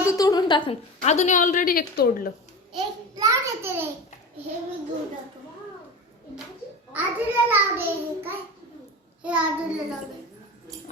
आदू तोडून टाकन. आदूने ऑलरेडी एक तोडलं.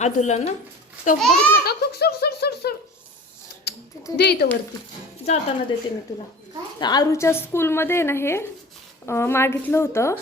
आदूला ना? तो सोड सोड सोड सोड. दे इथं वरती. जाताना देते मी तुला. आरूच्या स्कूलमध्ये ना हे मागितलं होतं.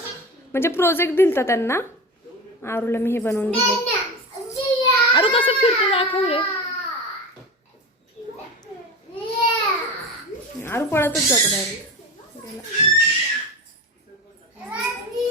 म्हणजे प्रोजेक्ट दिलता त्यांना. आरूला मी हे बनवून दिले. आरू कसं फिरतो दाखव रे. आरू पळतच जातो डायरेक्ट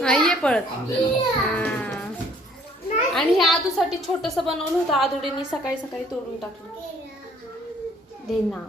हा ये पळत. आणि हे आदूसाठी छोटस बनवलं होतं आदुडीने सकाळी सकाळी तोडून टाकलं. दे ना.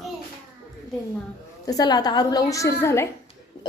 दे ना. तर चला आता आरूला उशीर झालाय.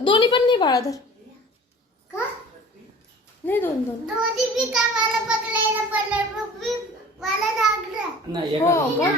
दोन्ही पण नाही बाळा धर. का नाही दोन दोन. हो का?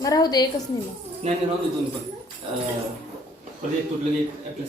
मग राहू दे एकच नाही मग. नाही नाही राहू दे दोन्ही पण. तुटलं की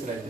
राहते.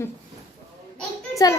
तर चला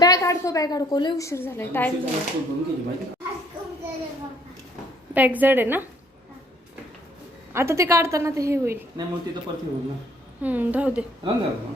बॅग अडको बॅग अडको लय उशीर झालाय टाइम झाला. बॅग जड आहे ना? आता ते काढताना ते हे होईल. नाही मग तिथं परत होईल ना. हम्म राहू दे.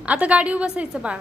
आता गाडीवर बसायचं बाळ.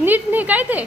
नीट नाही काय ते?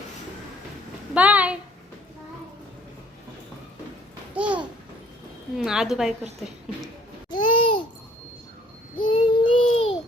बाय. आदू बाय करते दे. दिली.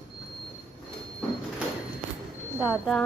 दादा.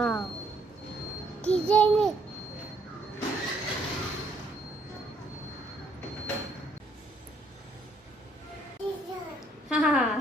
हा.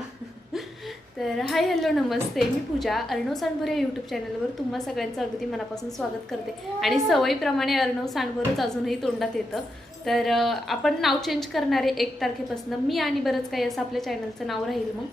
तर हाय हॅलो नमस्ते मी पूजा अर्णव सांडभोर या यूट्यूब चॅनलवर तुम्हा सगळ्यांचं अगदी मनापासून स्वागत करते आणि सवयीप्रमाणे अर्णव सांडभोरच अजूनही तोंडात येतं तर आपण नाव चेंज करणारे एक तारखेपासून मी आणि बरंच काही असं आपल्या चॅनलचं नाव राहील मग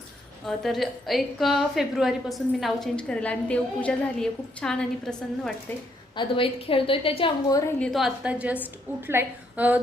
तर एक फेब्रुवारीपासून मी नाव चेंज करेल आणि देवपूजा झाली आहे. खूप छान आणि प्रसन्न वाटते. अद्वैत खेळतोय त्याच्या अंघोळ राहिली तो आत्ता जस्ट उठलाय.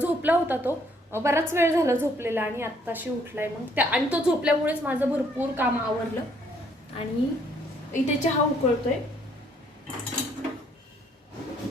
झोपला होता तो. बराच वेळ झाला झोपलेला आणि आत्ताशी उठलाय. मग त्या आणि तो झोपल्यामुळेच माझं भरपूर काम आवरलं. आणि इथे चहा उकळतोय.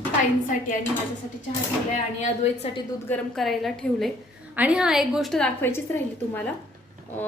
ताईंसाठी आणि माझ्यासाठी चहा ठेवलाय आणि अद्वैतसाठी दूध गरम करायला ठेवले आणि हा एक गोष्ट दाखवायचीच राहिली तुम्हाला.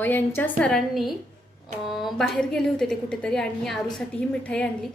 यांच्या सरांनी बाहेर गेले होते ते कुठेतरी आणि आरूसाठी ही मिठाई आणली.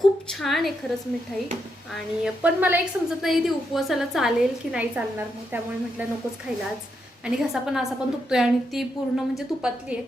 खूप छान आहे खरंच मिठाई. आणि पण मला एक समजत नाही ती उपवासाला चालेल की नाही चालणार मग त्यामुळे म्हटलं नकोच खायला आज. आणि घसा पण असा पण दुखतोय आणि ती पूर्ण म्हणजे तुपातली आहे.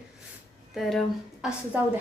तर असं जाऊ द्या.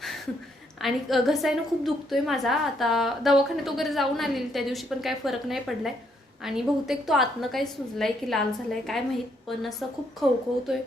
आणि घसायनं आहे खूप दुखतोय माझा. आता दवाखान्यात वगैरे जाऊन आलेली त्या दिवशी पण काय फरक नाही पडलाय. आणि बहुतेक तो आतनं काही सुजलाय की लाल झालाय काय माहीत पण असं खूप खवखवतोय.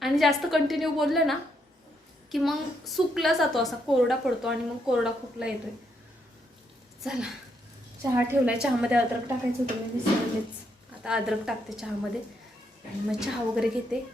आणि जास्त कंटिन्यू बोललं ना की मग सुकला जातो असा कोरडा पडतो आणि मग कोरडा खोकला येतोय. चला चहा ठेवलाय चहामध्ये अद्रक टाकायचं होतं म्हणजे मी विसरलेच आता अद्रक टाकते चहामध्ये. आणि मग चहा वगैरे घेते.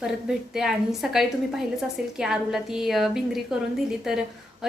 परत भेटते. आणि सकाळी तुम्ही पाहिलंच असेल की आरूला ती अं, भिंगरी करून दिली. तर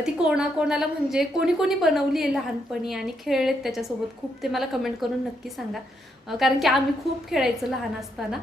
ती कोणा कोणाला म्हणजे कोणी कोणी बनवली आहे लहानपणी आणि खेळलेत त्याच्यासोबत खूप. ते मला कमेंट करून नक्की सांगा. कारण की आम्ही खूप खेळायचो लहान असताना.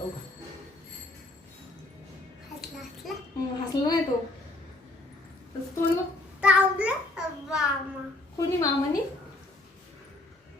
हो हसला. हसला नाही तो. मामा. कोणी मामानी?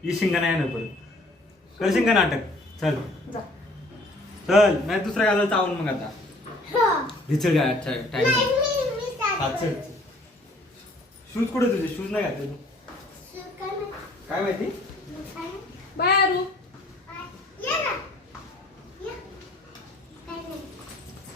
ही शिंगा नाही ना परत कर शिंगा नाटक. चल. जा. चल. नाही दुसऱ्या गाला चावून मग आता. विचल काय अच्छा टाइम हा सांगते. चल. शूज कुठे तुझे? शूज नाही घातले तू. काय माहिती. बाय आरू ये ना. ये. काय नाही.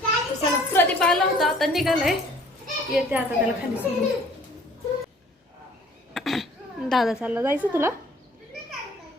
काय चला प्रदीप आला होता आता निघालाय. येते आता त्याला खाली सोडून. दादा चालला जायचं तुला?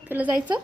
तुला जायचं?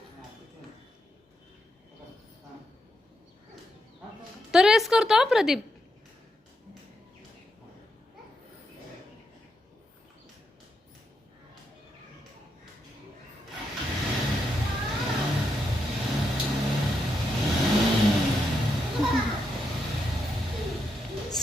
तर रेस करतो प्रदीप.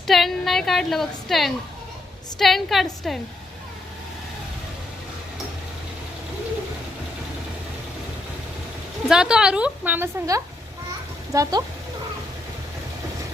स्टँड नाही काढलं बघ स्टँड. स्टँड काढ स्टँड. जातो आरू मामा संग? जातो.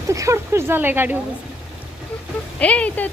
तू केवढं खुश झालाय गाडीवर बसून. ए इथं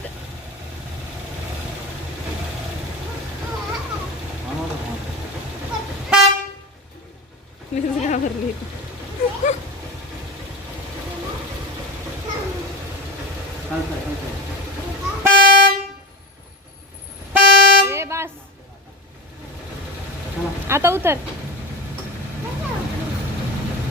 मीच घाबरली चालतंय चालतंय ए बास चला आता उतर.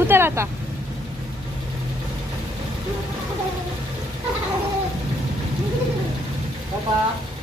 उतर आता.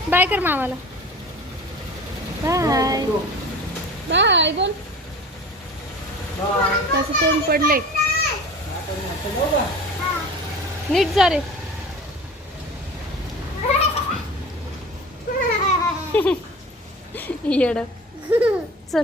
बाय कर मामाला. बाय. बाय. बोल. त्याचं तोंड पडलंय. नीट जा रे. येड. चल.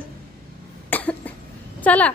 चला.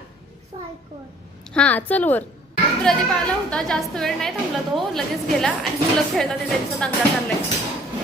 हा चल वर. प्रदीप आला होता जास्त वेळ नाही थांबला तो लगेच गेला आणि मुलं खेळतात ते त्यांचा दंगा चाललाय.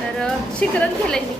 तर अं, शिकरण केलंय मी.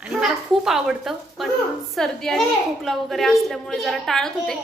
आणि मला खूप आवडतं पण सर्दी आणि खोकला वगैरे असल्यामुळे जरा टाळत होते.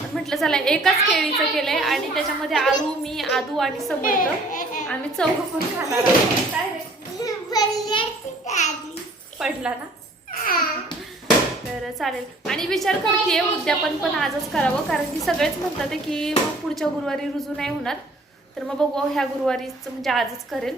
पण म्हटलं चला एकाच केळीचं केलंय आणि त्याच्यामध्ये आलू मी आदू आणि समर्थ. आम्ही चौघ पण खाणार आहोत. काय रे पडला ना? तर चालेल. आणि विचार करते उद्यापन पण आजच करावं कारण की सगळेच म्हणतात की मग पुढच्या गुरुवारी रुजू नाही होणार. तर मग बघू ह्या गुरुवारीच म्हणजे आजच करेल.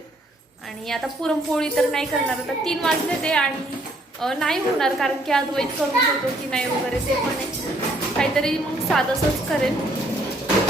आणि आता पुरणपोळी तर नाही करणार आता तीन वाजले ते आणि नाही होणार कारण की आज अद्वैत करून होतो की नाही वगैरे ते पण आहे. काहीतरी मग साधसच करेल.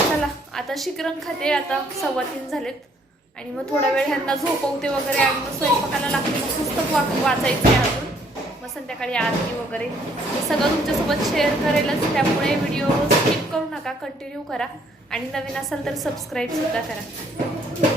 चला आता शिकरण खाते आता सव्वा तीन झालेत. आणि मग थोडा वेळ ह्यांना झोपवते वगैरे आणि मग स्वयंपाकाला लागते. मग पुस्तक वाचायचे वाचायचं आहे अजून. मग संध्याकाळी आरती वगैरे. हे सगळं तुमच्यासोबत शेअर करेलच. त्यामुळे व्हिडिओ स्किप करू नका कंटिन्यू करा. आणि नवीन असाल तर सबस्क्राईब सुद्धा करा.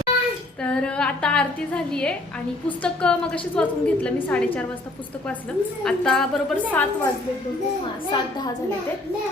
तर आता आरती झाली आहे आणि पुस्तक मग अशीच वाचून घेतलं मी साडेचार वाजता पुस्तक वाचलं. आता बरोबर सात वाजले हां सात दहा झाले ते.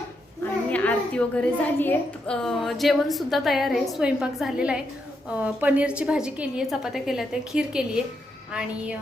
आणि आरती वगैरे झाली आहे जेवण सुद्धा तयार आहे. स्वयंपाक झालेला आहे. पनीरची भाजी केली आहे चपात्या केल्या त्या खीर केली आहे आणि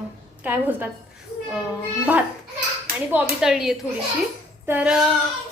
काय बोलतात? भात. आणि बॉबी तळली आहे थोडीशी. तर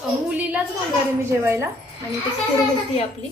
मुलीलाच बोलणार आहे मी जेवायला. आणि ते खीर होती आपली.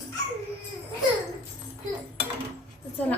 चला.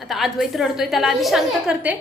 आता अद्वैत रडतोय त्याला आधी शांत करते.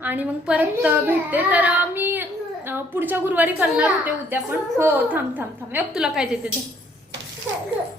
आणि मग परत भेटते. तर मी पुढच्या गुरुवारी करणार होते उद्यापन हो थांब थांब थांब. एक तुला काय देते ते?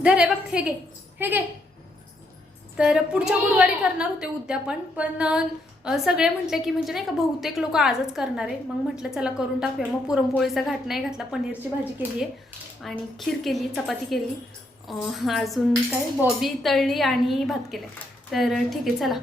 धर बघ हे घे. हे घे. तर पुढच्या गुरुवारी करणार होते उद्यापन पण. पण सगळे म्हटले की म्हणजे नाही का बहुतेक लोक आजच करणार आहे. मग म्हटलं चला करून टाकूया. मग पुरणपोळीचा घाट नाही घातला पनीरची भाजी केली आहे आणि खीर केली चपाती केली. अजून काय बॉबी तळली आणि भात केला तर ठीक आहे चला.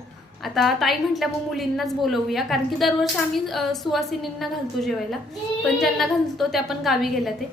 आता ताई म्हटल्या मग मुलींनाच बोलवूया. कारण की दरवर्षी आम्ही सुवासिनींना घालतो जेवायला. पण ज्यांना घालतो त्या पण गावी गेल्या ते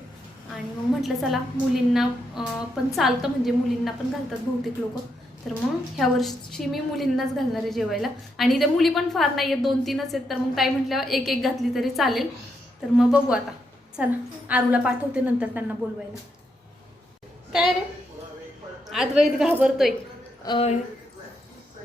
आणि मग म्हटलं चला मुलींना पण चालतं म्हणजे मुलींना पण घालतात बहुतेक लोक. तर मग ह्या वर्षी मी मुलींनाच घालणार आहे जेवायला. आणि त्या मुली पण फार नाही आहेत दोन तीनच आहेत. तर मग ताई म्हटल्यावर एक एक घातली तरी चालेल. तर मग बघू आता. चला आरूला पाठवते नंतर त्यांना बोलवायला. काय रे? अद्वैत घाबरतोय.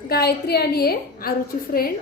गायत्री आली आहे आरूची फ्रेंड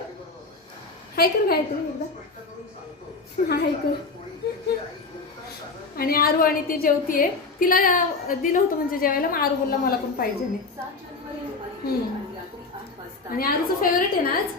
हाय कर गायत्री एकदा. हाय कर. आणि आरू आणि ती जेवतीये तिला दिलं होतं म्हणजे जेवायला मग आरू बोलला मला पण पाहिजे. नाही आणि आरूचं फेवरेट आहे ना आज?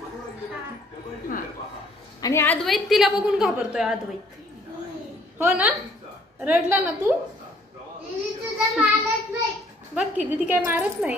हा. आणि अद्वैत तिला बघून घाबरतोय अद्वैत हो ना? रडला ना तू? बघ की दीदी काय मारत नाही.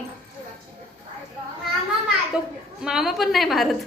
तो मामा पण नाही मारत.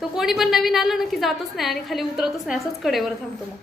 तो कोणी पण नवीन आलं ना की जातच नाही आणि खाली उतरतच नाही असंच कडेवर थांबतो मग.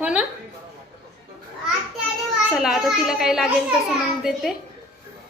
हो ना? चला आता तिला काय लागेल तसं मग देते.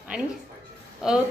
आणि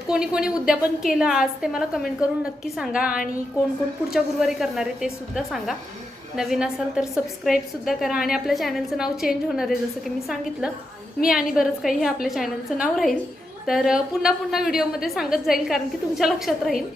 कोणी कोणी उद्यापन केलं आज ते मला कमेंट करून नक्की सांगा. आणि कोण कोण पुढच्या गुरुवारी करणार आहे ते सुद्धा सांगा. नवीन असाल तर सबस्क्राईबसुद्धा करा. आणि आपल्या चॅनलचं नाव चेंज होणार आहे जसं की मी सांगितलं. मी आणि बरंच काही हे आपल्या चॅनलचं नाव राहील. तर पुन्हा पुन्हा व्हिडिओमध्ये सांगत जाईल कारण की तुमच्या लक्षात राहील.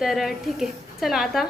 तर ठीक आहे. चला आता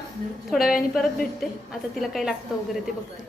थोड्या वेळाने परत भेटते. आता तिला काही लागतं वगैरे ते बघते.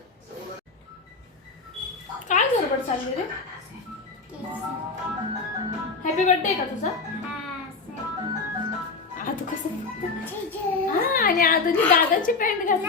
काय गडबड चालली रे? हॅपी बर्थडे का तुझा? आतू कसं हा आणि आदूने दादाची पॅन्ट घातली.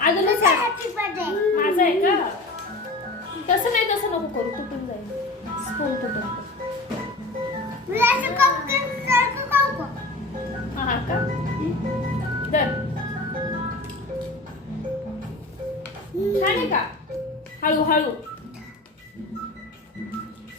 आदूला माझा आहे का? तसं नाही तसं नको करू तुटून जाईल. स्पून तुटून का हा का? दर छान आहे का? हळू हळू.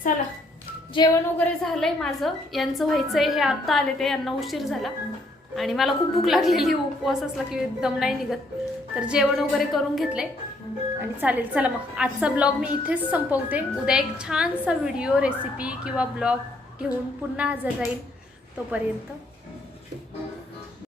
चला. जेवण वगैरे झालंय माझं. यांचं व्हायचंय हे आत्ता आले ते यांना उशीर झाला. आणि मला खूप भूक लागलेली उपवास असला की दम नाही निघत. तर जेवण वगैरे करून घेतले आणि चालेल चला मग. आजचा ब्लॉग मी इथेच संपवते. उद्या एक छानसा व्हिडिओ रेसिपी किंवा ब्लॉग घेऊन पुन्हा हजर राहील तोपर्यंत.